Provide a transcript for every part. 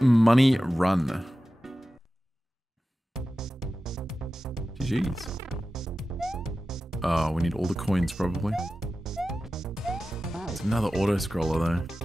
money run. GG's. Oh, uh, we need all the coins probably. It's another auto scroller though.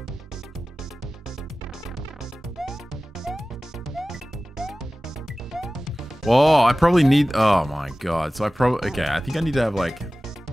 Oh, I probably need... Oh my god. So I probably... Okay, I think I need to have like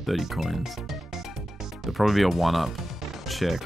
30 coins. There'll probably be a one-up check.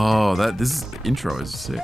Oh, that... This intro is sick.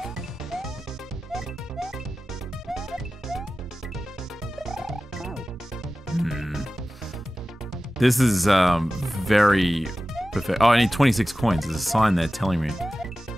Hmm. This is um, very perfect. Oh, I need 26 coins. There's a sign there telling me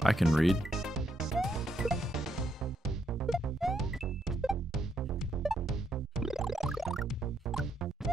I can read.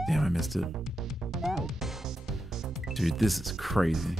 Damn, I missed it. Dude, this is crazy.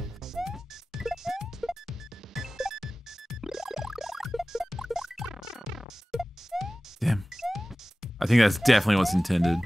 Think that's definitely what's intended.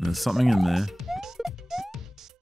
There's something in there.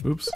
Oops.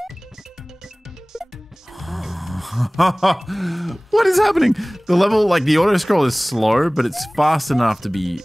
what is happening? The level, like the auto scroll is slow, but it's fast enough to be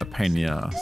a pain in the ass.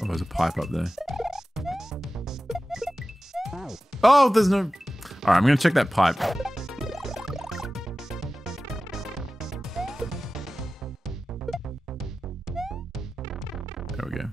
Oh, there's a pipe up there. Oh, there's no... Alright, I'm gonna check that pipe. There we go.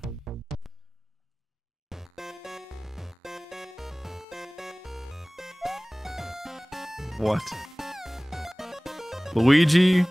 What? Luigi?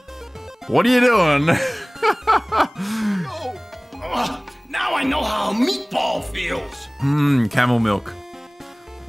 What are you doing? No. Ugh, oh, uh, now I know how a meatball feels. Mmm, camel milk.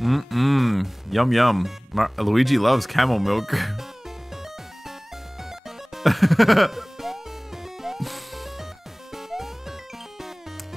Mmm, yum yum. Mar Luigi loves camel milk.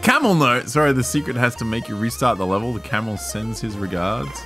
camel note! Sorry, the secret has to make you restart the level. The camel sends his regards.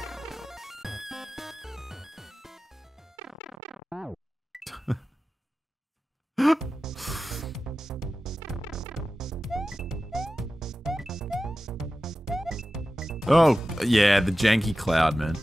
Yeah, the janky cloud, man.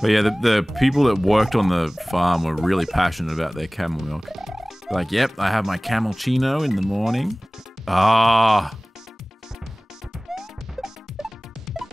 But yeah, the, the people that worked on the farm were really passionate about their camel milk. Like, yep, I have my camel chino in the morning. Ah.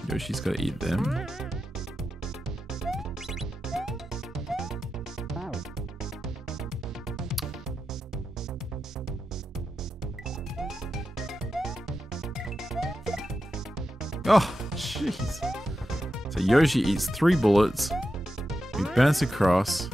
Yoshi's got to eat them. Oh, jeez. So Yoshi eats three bullets. We bounce across.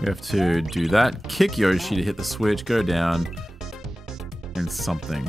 We have to do that. Kick Yoshi to hit the switch, go down, and something.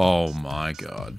Oh my god.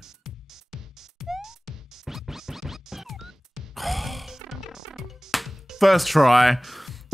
First try.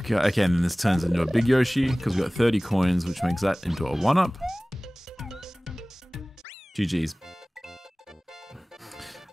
okay, okay, and then this turns into a big Yoshi because we've got 30 coins, which makes that into a one-up. GG's.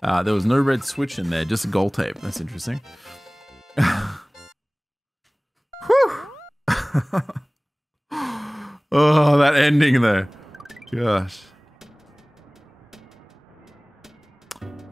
Uh, there was no red switch in there, just a gold tape. That's interesting. that ending there. Gosh.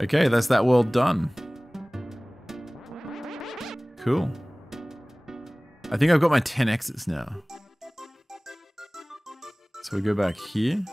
Okay, that's that world done. Cool. I think I've got my 10 exits now. So we go back here.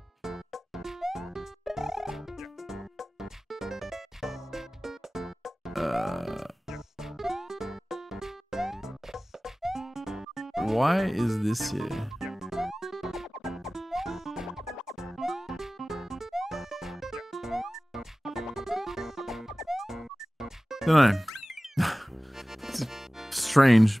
It's strange.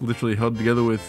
Literally held together with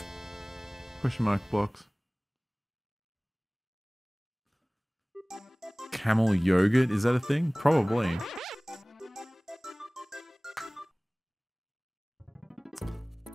question mark blocks. Camel yogurt, is that a thing? Probably.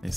Hey.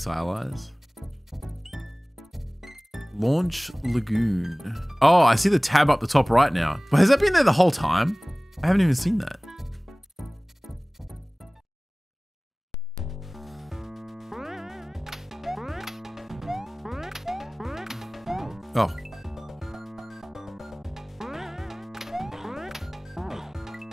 Launch Lagoon. Oh, I see the tab up the top right now. But has that been there the whole time? I haven't even seen that.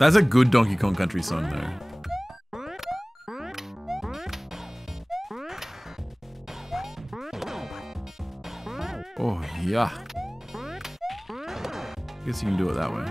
That's a good Donkey Kong Country song, though. Oh, yeah. Guess you can do it that way.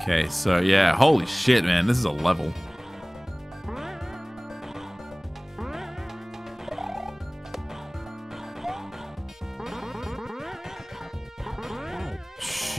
Okay, so yeah, holy shit, man, this is a level.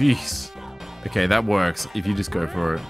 Jeez. Okay, that works if you just go for it.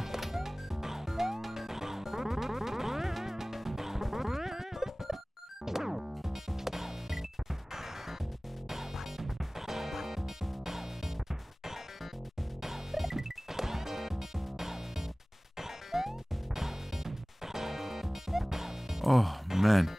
Oh, man.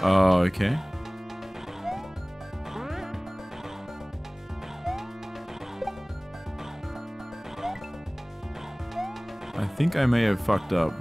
Oh, okay. Think I may have fucked up.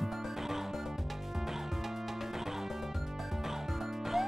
I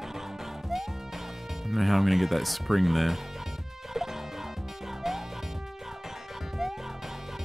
don't know how I'm gonna get that spring there.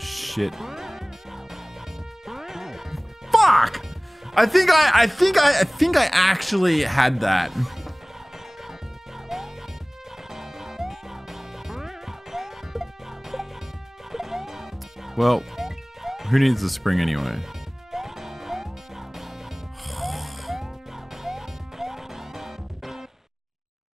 Shit. Fuck! I think I, I think I, I think I actually had that. Well, who needs a spring anyway?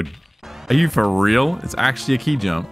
Are you for real? It's actually a key jump.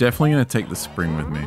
Definitely gonna take the spring with me.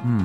Hmm.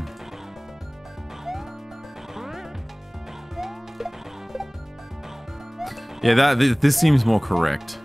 Yeah, that th this seems more correct.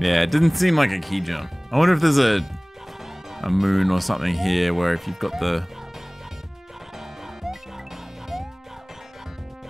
Yeah, it didn't seem like a key jump. I wonder if there's a a moon or something here where if you've got the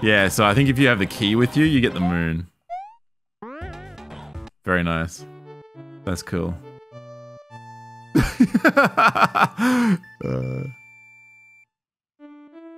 Yeah, so I think if you have the key with you, you get the moon. Very nice. That's cool. Uh.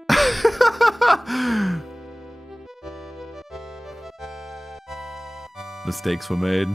Mistakes were made.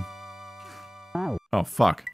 Oh, fuck.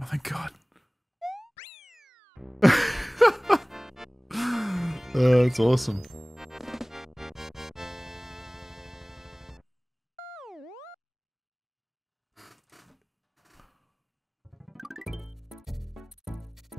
Oh, thank God. Uh, that's awesome.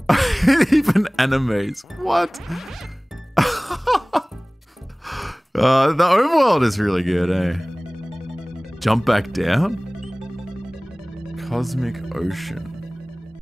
even animates. What? uh, the overworld is really good, eh? Jump back down? Cosmic Ocean.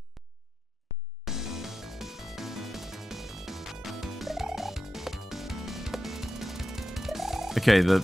Okay, the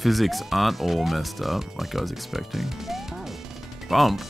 physics aren't all messed up like I was expecting. Oh. Bump?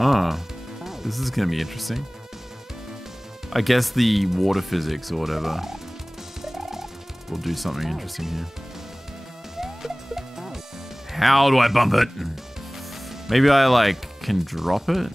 Huh. This is gonna be interesting. I guess the water physics or whatever will do something interesting here. How do I bump it? Maybe I like can drop it?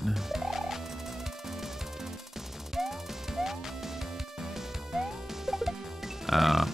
Ah. Uh,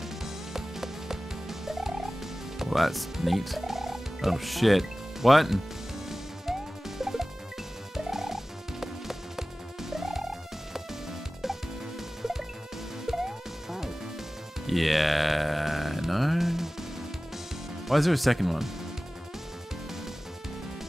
well, that's neat. Oh shit. What? Yeah, no. Why is there a second one?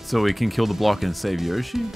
So we can kill the block and save Yoshi?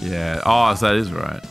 Yeah. Oh, so that is right.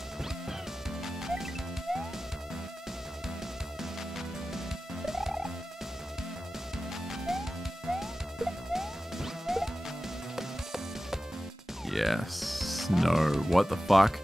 Yes. No. What the fuck?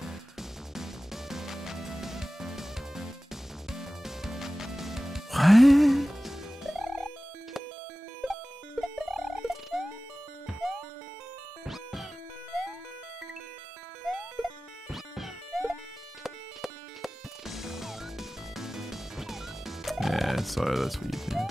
Yeah, so that's what you think.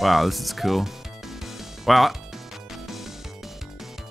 Wow, this is cool. Wow.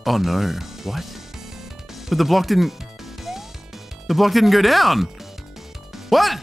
Oh no. What? But the block didn't... The block didn't go down. What?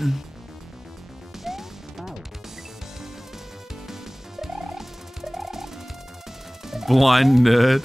Blind nerd.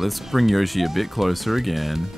Let's bring Yoshi a bit closer again.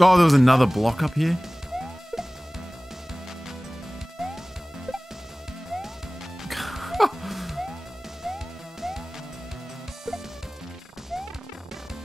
Oh, there was another block up here.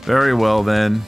Very well then.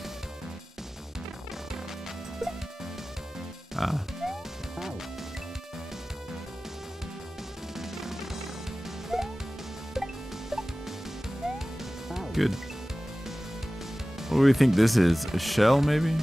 Think this is? A shell, maybe?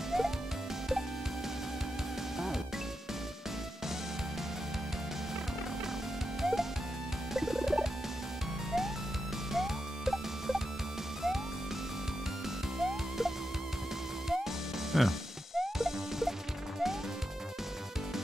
Yeah.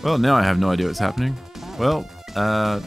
Well, now I have no idea what's happening. Well, uh...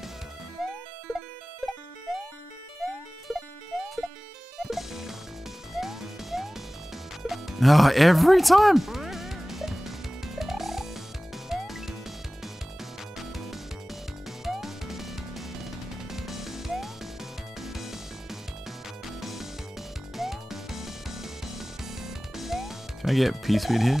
I get P-Speed here?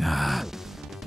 Ah,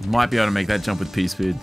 might be able to make that jump with P-Speed.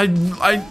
I, I,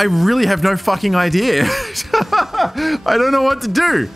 I really have no fucking idea. I don't know what to do.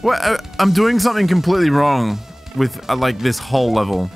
What? Uh, I'm doing something completely wrong with uh, like this whole level.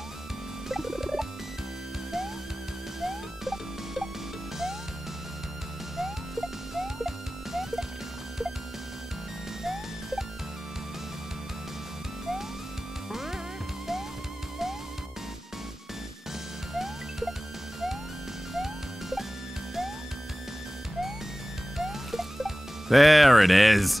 There it is.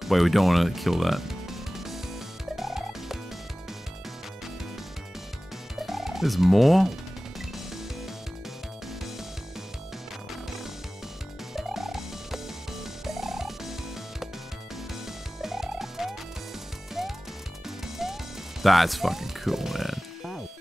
Wait, we don't want to kill that. There's more? That's fucking cool, man.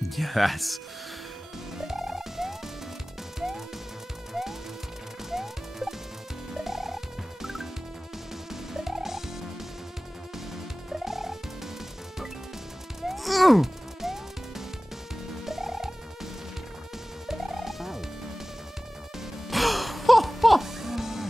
Yes. Mm.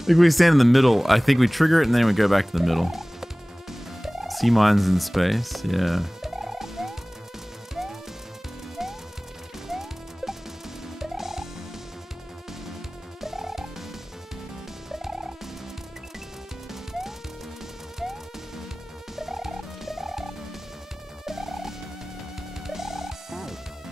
I think we stand in the middle. I think we trigger it and then we go back to the middle. Sea mines in space, yeah.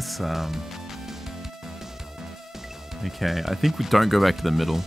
That's, um... Okay, I think we don't go back to the middle.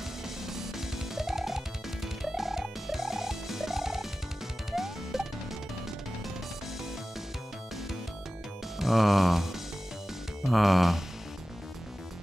Ah. Ah.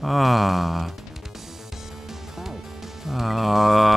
Ah. Ah.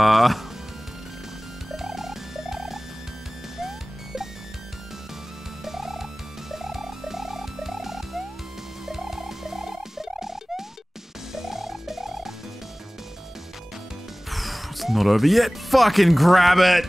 Not over yet. Fucking grab it.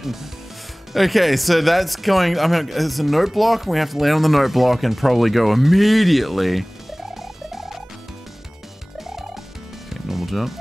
Okay, so that's going. I'm gonna. It's a note block. We have to land on the note block and probably go immediately. Okay, normal jump.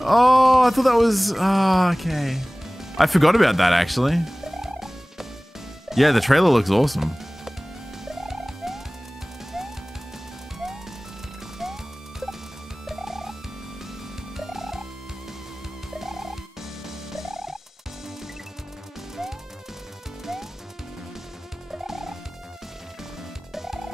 Oh, I thought that was. Oh, okay. I forgot about that actually. Yeah, the trailer looks awesome.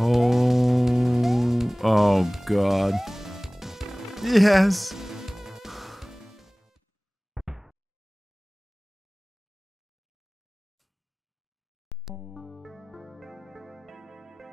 Oh, oh God. Yes.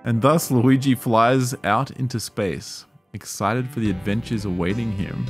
And thus Luigi flies out into space, excited for the adventures awaiting him.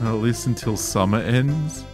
At least until summer ends.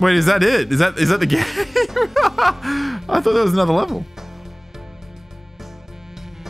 Wait, is that it? Is that is that the game? I thought that was another level.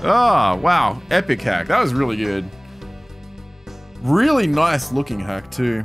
Ah, wow. Epic hack. That was really good. Really nice looking hack too.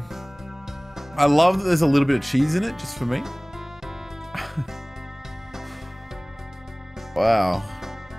I love that there's a little bit of cheese in it just for me. wow.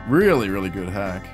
Really, really good hack.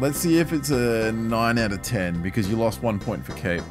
Let's see if it's a 9 out of 10 because you lost one point for Cape.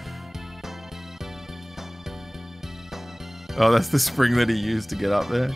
oh, that's the spring that he used to get up there.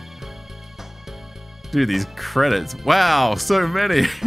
Dude, these credits. Wow, so many.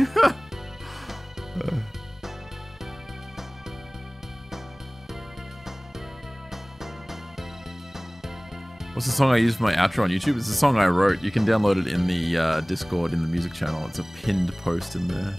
What's the song I use for my outro on YouTube? It's a song I wrote. You can download it in the uh, Discord in the music channel. It's a pinned post in there.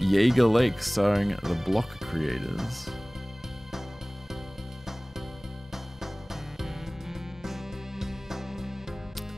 Jaeger Lake starring the Block Creators.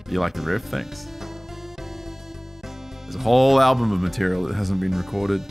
You like the riff? Thanks. There's a whole album of material that hasn't been recorded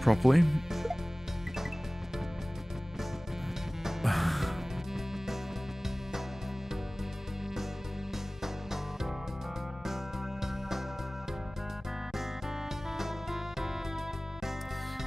properly.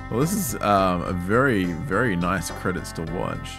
Well, this is um, a very, very nice credits to watch.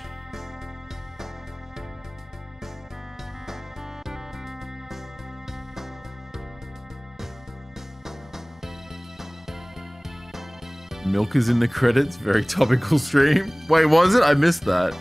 Milk is in the credits. Very topical stream. Wait, was it? I missed that.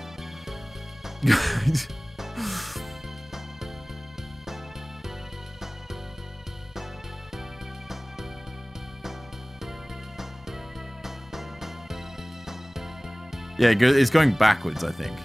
yeah, it's going backwards, I think.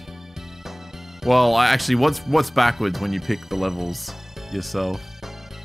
Well, actually, what's what's backwards when you pick the levels yourself?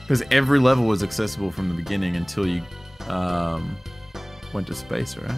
Because every level was accessible from the beginning until you um, went to space, right?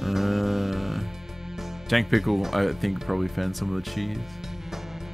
Uh, Jank Pickle, I think, probably found some of the cheese.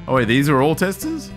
Oh wait, these are all testers?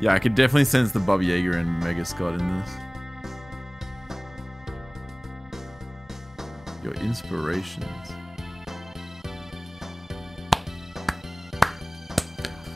Yeah, I could definitely sense the Bob Yeager and Mega Scott in this. Your inspirations.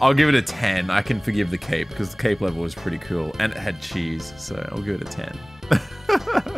I'll give it a 10. I can forgive the cape because the cape level was pretty cool and it had cheese, so I'll give it a 10.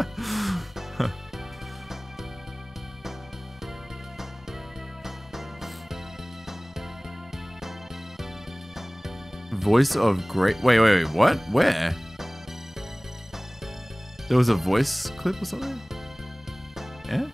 Voice of great. Wait, wait, wait. What? Where? There was a voice clip or something? Yeah?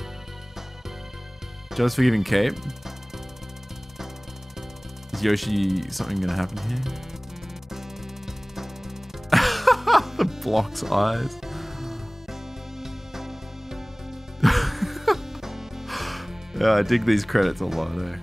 Just forgiving Cape. Is Yoshi something gonna happen here? the block's eyes. yeah, I dig these credits a lot, eh?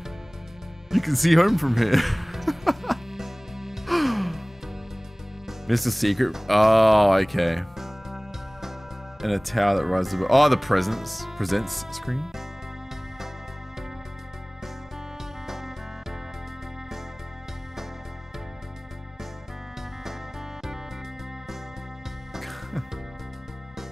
You can see home from here. Mr. Secret. Oh, okay. And a tower that rises above. Oh, the presence. Presents screen.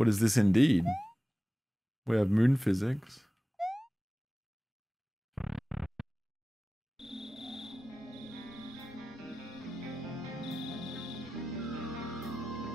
What is this indeed? We have moon physics.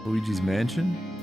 Luigi's Mansion?